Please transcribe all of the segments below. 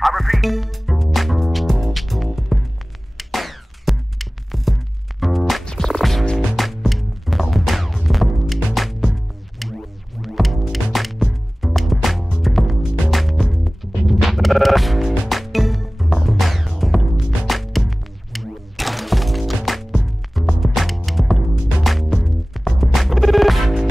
I repeat. Uh,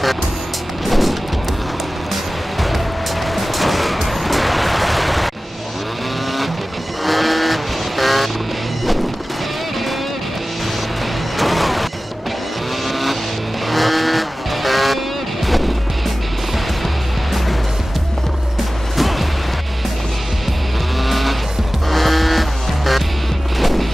Thank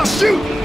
I'll shoot!